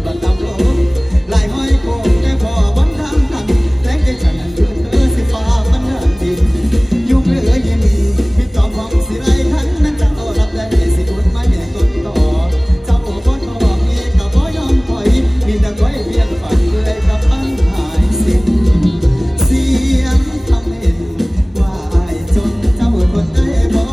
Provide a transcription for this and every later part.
but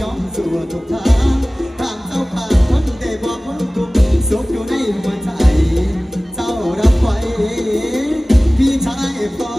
ย้อมสู่ทุกทางทางเจ้าผ่านคนได้บอกคนกลุ่มสุขอยู่ในหัวใจ เจ้ารับไว้พี่ชายก็